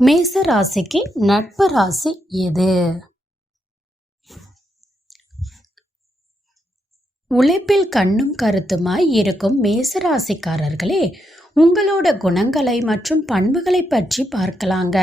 மேச ராசிக்கு நட்பு ராசி எது? உழைப்பில் கண்ணும் கருத்துமாய் இருக்கும் மேசராசிக்காரர்களே உங்களோட குணங்களை மற்றும் பண்புகளை பற்றி பார்க்கலாங்க.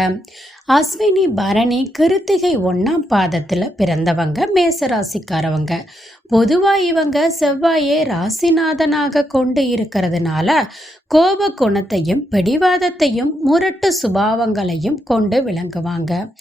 அஸ்வினி பரணி கிருத்திகை ஒன்றாம் பாதத்தில் பிறந்தவங்க மேசராசிக்காரவங்க. பொதுவாக இவங்க செவ்வாயே ராசிநாதனாக கொண்டு இருக்கிறதுனால கோப குணத்தையும் பிடிவாதத்தையும் முரட்டு சுபாவங்களையும் கொண்டு விளங்குவாங்க.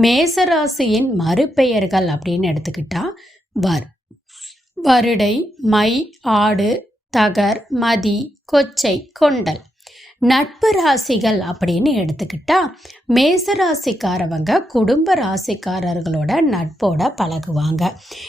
மேசராசியின் மறுபெயர்கள் அப்படின்னு எடுத்துக்கிட்டா வர். வருடை மை ஆடு தகர் மதி கொச்சை கொண்டல். நட்பு ராசிகள் அப்படின்னு எடுத்துக்கிட்டா மேச ராசிக்காரவங்க குடும்ப ராசிக்காரர்களோட நட்போட பழகுவாங்க.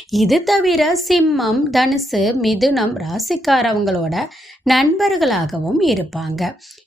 இது தவிர சிம்மம் தனுசு மிதுனம் ராசிக்காரவங்களோட நண்பர்களாகவும் இருப்பாங்க.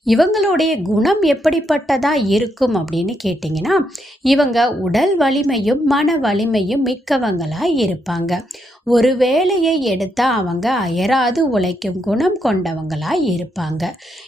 இவங்களுடைய குணம் எப்படிப்பட்டதா இருக்கும் அப்படின்னு கேட்டிங்கன்னா இவங்க உடல் வலிமையும் மன வலிமையும் மிக்கவங்களா இருப்பாங்க. ஒரு வேலையை எடுத்தால் அவங்க அயராது உழைக்கும் குணம் கொண்டவங்களா இருப்பாங்க.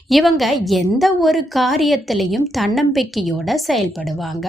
இவங்க எந்த ஒரு காரியத்திலையும் தன்னம்பிக்கையோட செயல்படுவாங்க.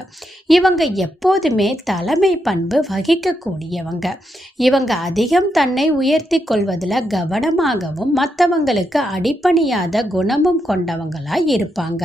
இவங்க எப்போதுமே தலைமை பண்பு வகிக்கக்கூடியவங்க. இவங்க அதிகம் தன்னை உயர்த்தி கொள்வதில் கவனமாகவும் மற்றவங்களுக்கு அடிப்பணியாத குணமும் கொண்டவங்களாக இருப்பாங்க.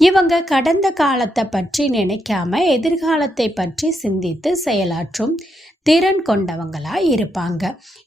இவங்க கடந்த காலத்தை பற்றி நினைக்காம எதிர்காலத்தை பற்றி சிந்தித்து செயலாற்றும் திறன் கொண்டவங்களா இருப்பாங்க.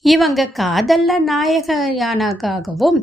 இவங்க காதல்ல நாயகயானகாகவும்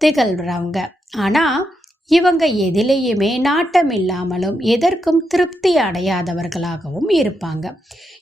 திகழ்கிறவங்க ஆனால் இவங்க எதிலேயுமே நாட்டம் இல்லாமலும் எதற்கும் திருப்தி அடையாதவர்களாகவும் இருப்பாங்க.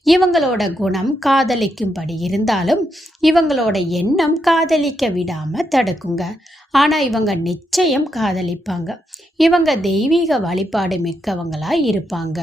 இவங்களோட குணம் காதலிக்கும்படி இருந்தாலும் இவங்களோட எண்ணம் காதலிக்க விடாமல் தடுக்குங்க. ஆனால் இவங்க நிச்சயம் காதலிப்பாங்க. இவங்க தெய்வீக வழிபாடு மிக்கவங்களாக இருப்பாங்க.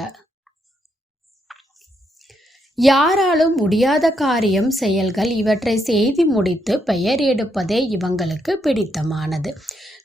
யாராலும் முடியாத காரியம் செயல்கள் இவற்றை செய்து முடித்து பெயர் எடுப்பதே இவங்களுக்கு பிடித்தமானது.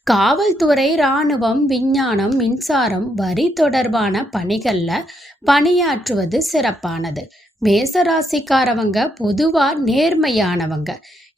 காவல்துறை இராணுவம் விஞ்ஞானம் மின்சாரம் வரி தொடர்பான பணிகளில் பணியாற்றுவது சிறப்பானது. மேசராசிக்காரவங்க பொதுவாக நேர்மையானவங்க.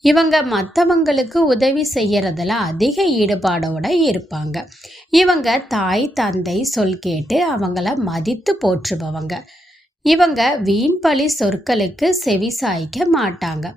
இவங்க மற்றவங்களுக்கு உதவி செய்யறதுல அதிக ஈடுபாடோட இருப்பாங்க. இவங்க தாய் தந்தை சொல் கேட்டு அவங்கள மதித்து போற்றுபவங்க. இவங்க வீண்பழி சொற்களுக்கு செவி சாய்க்க மாட்டாங்க.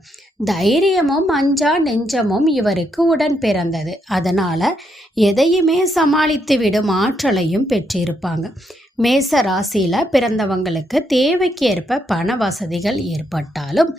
தைரியமும் அஞ்சா நெஞ்சமும் இவருக்கு உடன் பிறந்தது. அதனால எதையுமே சமாளித்து விடும் ஆற்றலையும் பெற்றிருப்பாங்க. மேச ராசியில பிறந்தவங்களுக்கு தேவைக்கு ஏற்ப பண வசதிகள் ஏற்பட்டாலும்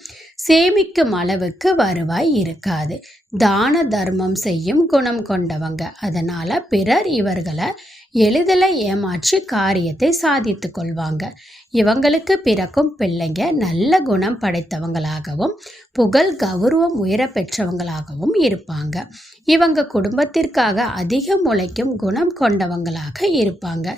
சேமிக்கும் அளவுக்கு வருவாய் இருக்காது. தான தர்மம் செய்யும் குணம் கொண்டவங்க. அதனால பிறர் இவர்களை எளிதில் ஏமாற்றி காரியத்தை சாதித்து கொள்வாங்க. இவங்களுக்கு பிறக்கும் பிள்ளைங்க நல்ல குணம் படைத்தவங்களாகவும் புகழ் கௌரவம் உயர பெற்றவங்களாகவும் இருப்பாங்க. இவங்க குடும்பத்திற்காக அதிகம் உழைக்கும் குணம் கொண்டவங்களாக இருப்பாங்க.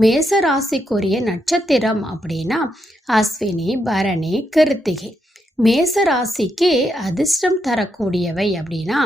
மேச ராசிக்குரிய நட்சத்திரம் அப்படின்னா அஸ்வினி பரணி கிருத்திகை. மேச ராசிக்கு அதிர்ஷ்டம் தரக்கூடியவை அப்படின்னா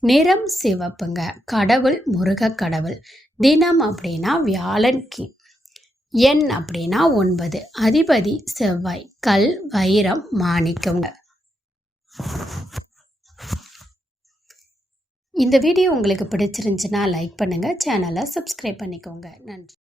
நிறம் சிவப்புங்க. கடவுள் முருக கடவுள். தினம் அப்படின்னா வியாழன் கி எண் அப்படின்னா ஒன்பது. அதிபதி செவ்வாய் கல் வைரம் மாணிக்கங்க. இந்த வீடியோ உங்களுக்கு பிடிச்சிருந்துச்சுன்னா லைக் பண்ணுங்கள் சேனலை சப்ஸ்கிரைப் பண்ணிக்கோங்க. நன்றி.